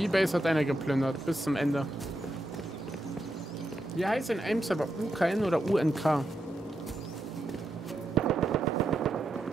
Die Base hat einer geplündert, bis zum Ende. Wie heißt in einem Server? UKN oder UNK?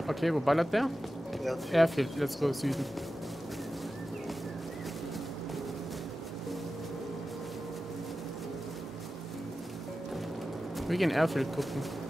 Okay, wo ballert der? Airfield. Airfield, let's go Süden. Wir gehen Airfield gucken.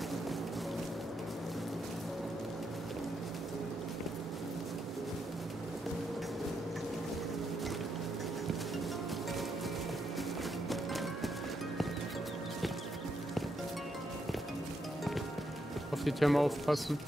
Türme aufpassen.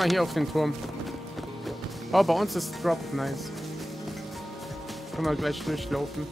Mal hier auf den Turm. Oh, bei uns ist Drop. Nice. Können wir gleich durchlaufen.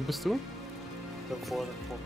Wo bist du? Da vorne vom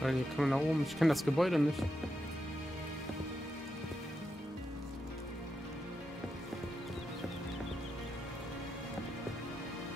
Weil hier kann man nach oben. Ich kenne das Gebäude nicht.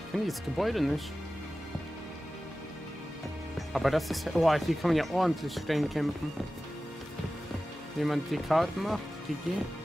Ich kenne dieses Gebäude nicht. Aber das ist ja... Oh, hier kann man ja ordentlich campen. Jemand die Karten macht, GG. Mal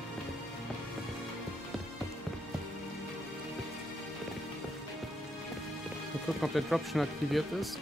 gucken, ob der Drop schon aktiviert ist.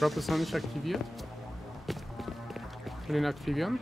Drop ist noch nicht aktiviert. Ich will den aktivieren.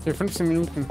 Okay, 15 Minuten.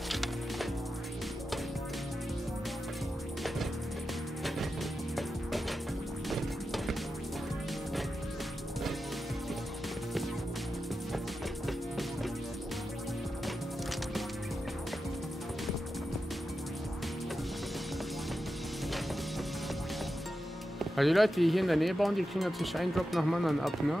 Weil die Leute, die hier in der Nähe bauen, die kriegen natürlich einen Drop nach dem anderen ab, ne?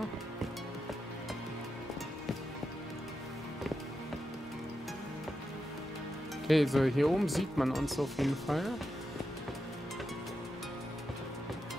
Okay, so hier oben sieht man uns auf jeden Fall.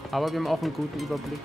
Aber wir haben auch einen guten Überblick.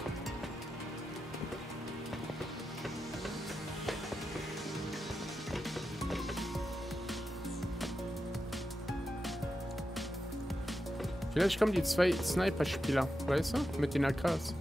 Vielleicht kommen die zwei Sniper-Spieler, weißt du? Mit den AKs.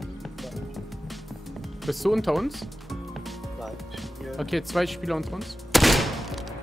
Bist du unter uns? Nein. Okay, zwei Spieler unter uns.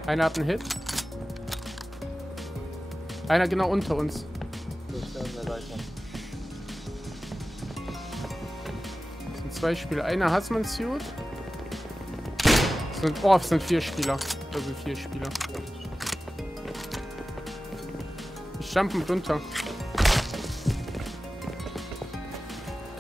Einer hat einen Hit. Einer genau unter uns. Das sind zwei Spieler. Einer hat man Suit. Sind, oh, es sind vier Spieler. Also vier Spieler. Ich jumpen runter.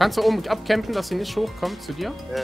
Kannst du oben abcampen, dass sie nicht hochkommt zu dir? Ja.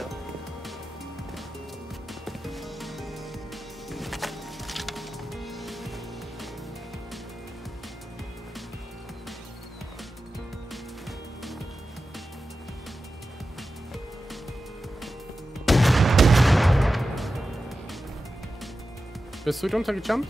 Bist du runtergejumpt?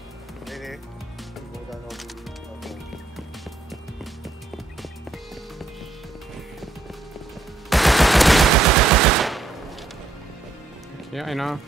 Okay, einer.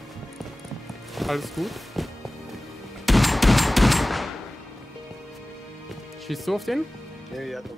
Alles gut. Schießt du auf den? Nee, ja, doch.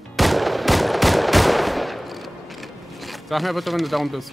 Sag mir bitte, wenn du down bist.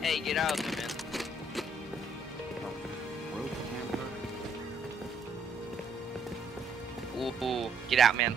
Hey, get out there, man. Ooh, ooh, get out, man.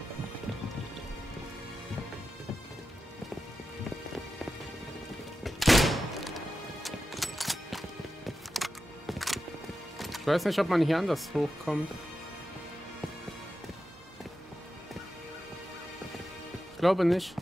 Ich weiß nicht, ob man hier anders hochkommt. Ich glaube nicht.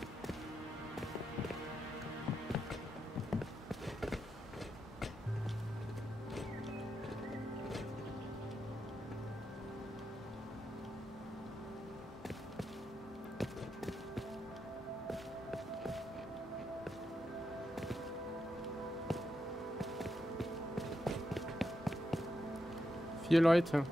Vier Leute.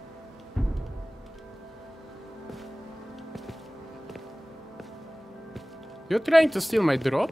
You're trying to steal my drop?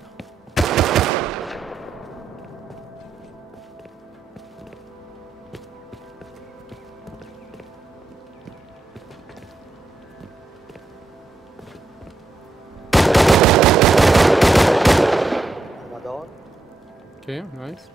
Okay, nice.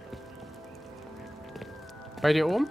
Bei dir oben?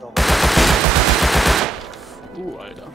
Noch. Uh, Alter.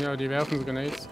Ja, die werfen Grenades.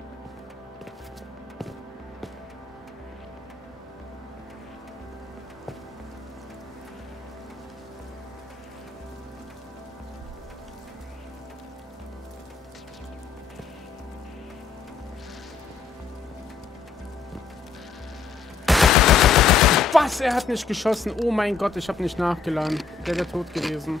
Er hat nicht geschossen. Oh mein Gott, ich habe nicht nachgeladen. Der wäre tot gewesen.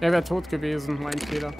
Er wäre tot gewesen. Mein Fehler.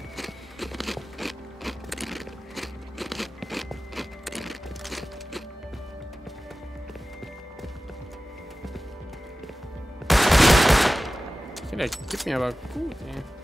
Der gibt mir aber gut, ey.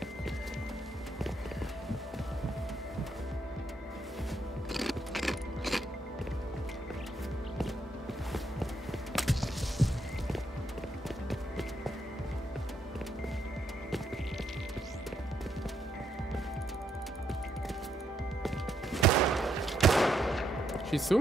Schießt du?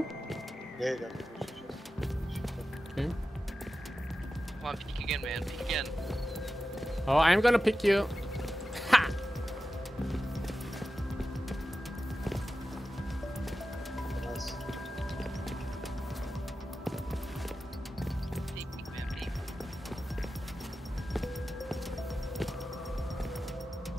Nee, der hat mich nicht geschossen. Okay. Come on, peek again, man. Peek again. Oh, I'm gonna pick you.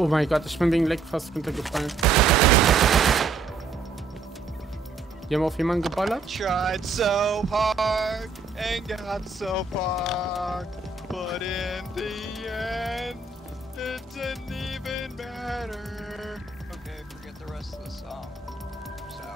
Oh mein Gott, ich bin wegen Leck fast runtergefallen. Die haben auf jemanden geballert. Tried so hard and got so far, but in the end, it didn't even matter. Okay, forget the rest of the song. So,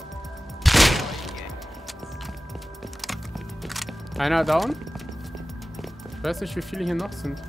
Einer down. Ich weiß nicht, wie viele hier noch sind.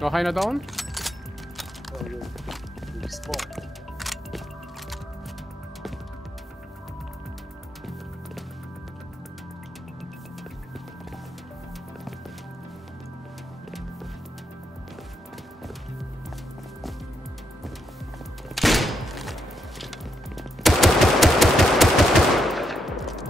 Noch einer down.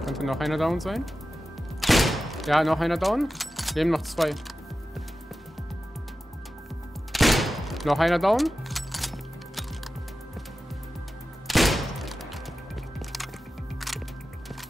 Könnte noch einer down sein. Ja, noch einer down. Leben noch zwei. Noch einer down.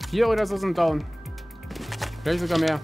Vier oder so sind down. Vielleicht sogar mehr.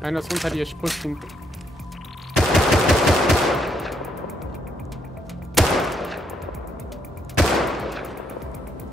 Einer ist unter dir, sprich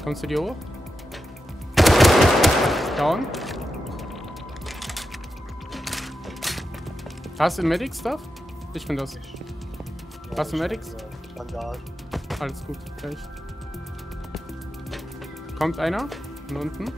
Kommst du dir hoch? Down. Hast du Medic Stuff? Ich bin das. Hast du Medics? Alles gut, gleich. Kommt einer von unten.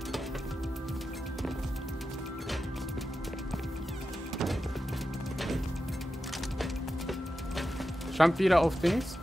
Jump wieder auf Dings.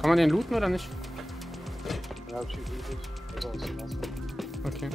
Kann man den looten oder nicht? Ja, hab ich übrig. Also. Okay.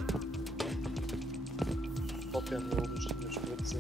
Ich hab hier nur oben steht eine Spritze.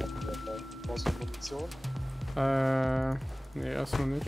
Haben wir. Brauchst du Munition? Äh, nee, erstmal nicht.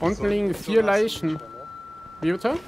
Unten So, liegen Munition vier du Leichen. mehr, ne? Wie bitte?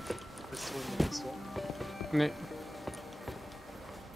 Pistolenmunition. Nee.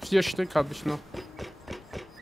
Vier Stück habe ich noch.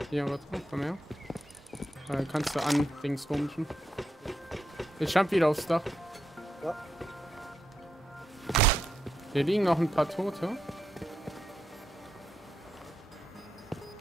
Hier, warte, komm her. Äh, kannst du an Dings rumschen. Ich jump wieder aufs Dach. Ja. Hier liegen noch ein paar Tote.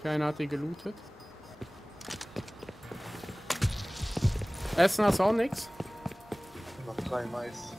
Keiner hat die gelootet. Essen hast du auch nichts? Noch drei Mais.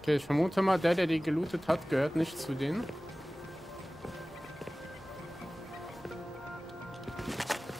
Okay, ich vermute mal, der, der die gelootet hat, gehört nicht zu denen.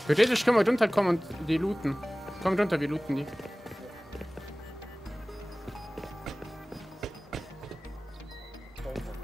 Theoretisch können wir runterkommen und die looten. Komm runter, wir looten die.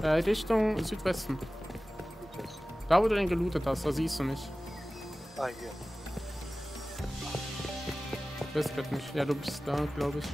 Äh, Richtung Südwesten. Da, wo du den gelootet hast, da siehst du mich. Ah, hier. Ich weiß grad nicht. Ja, du bist da, glaube ich.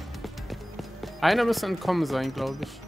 Einer müsste entkommen sein, glaube ich.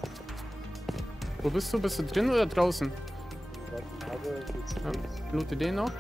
Wo bist du? Bist du drin oder draußen? Ich habe, geht's Ja, loote den noch.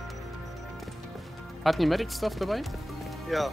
Hatten die Medic Stuff dabei? Ja.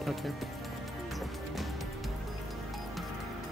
Okay.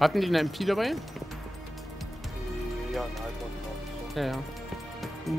Hatten die eine MP dabei? Ja, ein Halbmond noch. Ja, ja.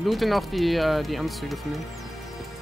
Loote noch die, äh, die Anzüge von denen.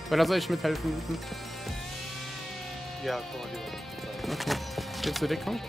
Weil da soll ich mithelfen looten. Ja, guck mal, die war Okay. Jetzt zur Deckung.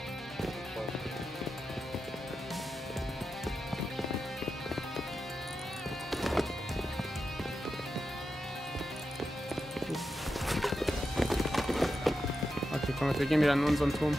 Wir gehen wieder in unseren Turm.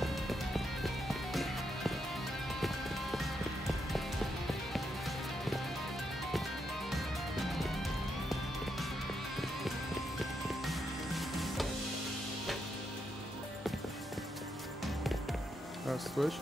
Da ist durch.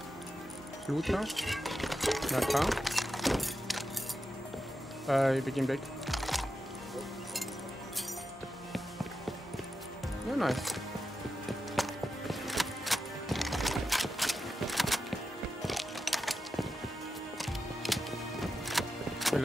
Looter. Na klar. Äh, wir gehen weg. Ja, nice.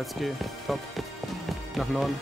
Let's go. Top. Nach Norden.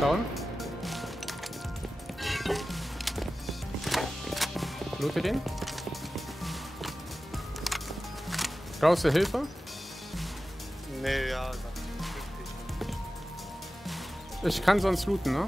Down. Loote den. Du Hilfe? Ich kann sonst looten, ne?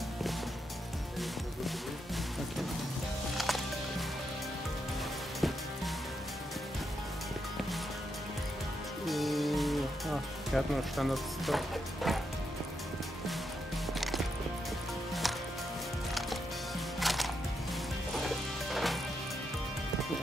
Der hat nur Standard Stock.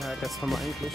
Ja, das haben wir eigentlich.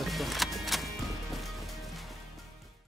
Okay.